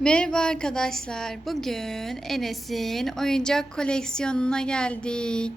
Merhaba arkadaşlar. Bugün Enes'in oyuncak koleksiyonuna geldik.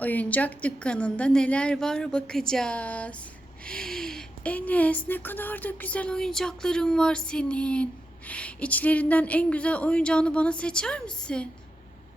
Oyuncak dükkanında neler var bakacağız. Enes ne kadar da güzel oyuncakların var senin. İçlerinden en güzel oyuncağını bana seçer misin?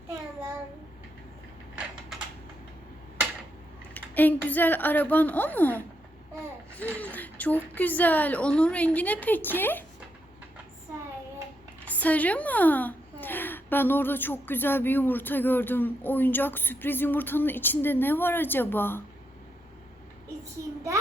Tamam. En güzel araban o mu? Evet. Çok güzel. Onun rengi ne peki? Sarı. Mı? Ben orada çok güzel bir yumurta gördüm. Oyuncak sürpriz yumurtanın içinde ne var acaba? İçinde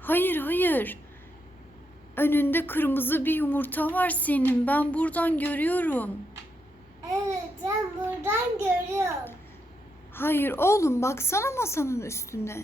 Hayır hayır. Önünde kırmızı bir yumurta var senin. Ben buradan görüyorum. evet sen buradan görüyorsun. Hayır oğlum baksana masanın üstüne.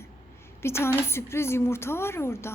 Bir tane sürpriz yumurta var orada.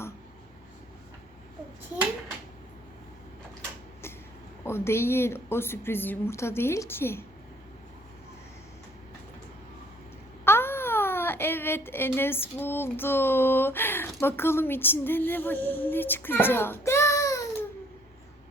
Bakayım. O değil. O sürpriz yumurta değil ki. Aa evet Enes buldu. Bakalım içinde ne ne çıkacak.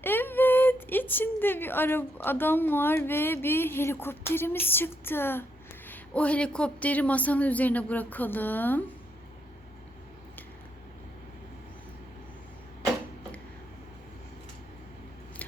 Evet, içinde bir araba adam var ve bir helikopterimiz çıktı. O helikopteri masanın üzerine bırakalım.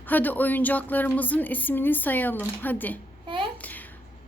Hadi oyuncaklarımızın ismini sayalım. Hadi. He?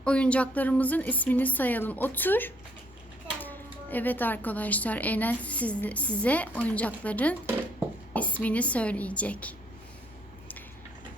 Oyuncaklarımızın ismini sayalım. Otur. Evet arkadaşlar, Enes size, size oyuncakların ismini söyleyecek.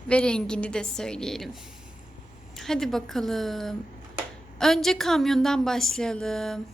Ve rengini de söyleyelim. Hadi bakalım. Önce kamyondan başlayalım.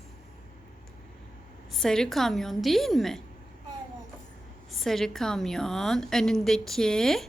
Sarı kamyon değil mi? Evet. Sarı kamyon. Önündeki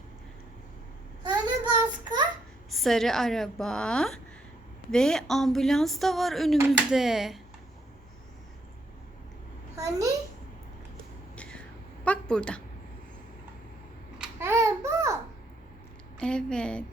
Hani başka? sarı araba ve ambulans da var önümüzde. Hani? Bak burada. Ha bu. Evet.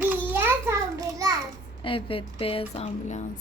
Beyaz ambulans. Evet, beyaz ambulans.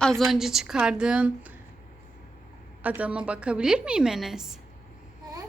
Az önce çıkardığın adama bakabilir miyim Enes? He?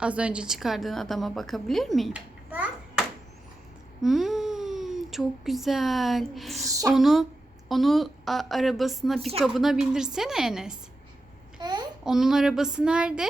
Az önce çıkardığın adama bakabilir miyim? Bak. Hmm, çok güzel. Onu onu a- arabasına, pikabına bindirsene Enes. He? Onun arabası nerede?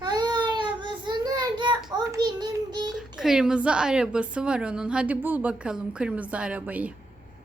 Hani arabası nerede? O benim değil ki. Kırmızı arabası var onun. Hadi bul bakalım kırmızı arabayı.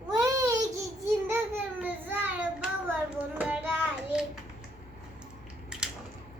Vay içinde kırmızı araba var bunları alayım.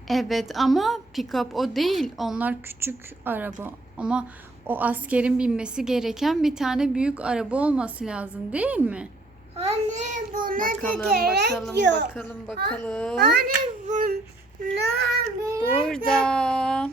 Evet ama pikap o değil. Onlar küçük araba. Ama o askerin binmesi gereken bir tane büyük araba olması lazım değil mi? Hani buna da Bakalım gerek bakalım yok. bakalım bakalım. Hani buna bir Burada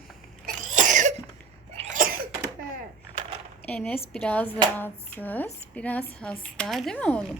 Enes biraz rahatsız, biraz hasta değil mi oğlum?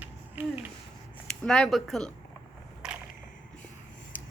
Ver bakalım.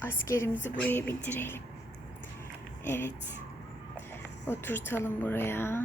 Askerimizi buraya bindirelim. Evet. Oturtalım buraya.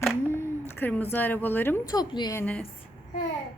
Hmm, kırmızı arabaları mı topluyor Enes? He.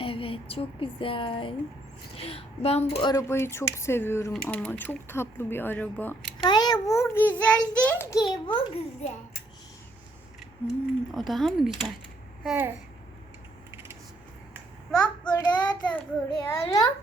Evet, çok güzel. Ben bu arabayı çok seviyorum ama çok tatlı bir araba. Hayır bu güzel değil ki bu güzel. Hmm, o daha mı güzel? He. Bak buraya da kuruyorum.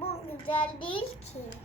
Bu güzel değil ki.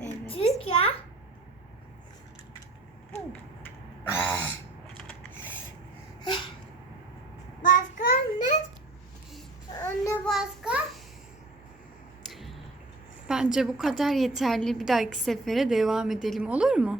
Evet. Çünkü ya. Başka ne? Anne başka? Bence bu kadar yeterli. Bir dahaki sefere devam edelim olur mu?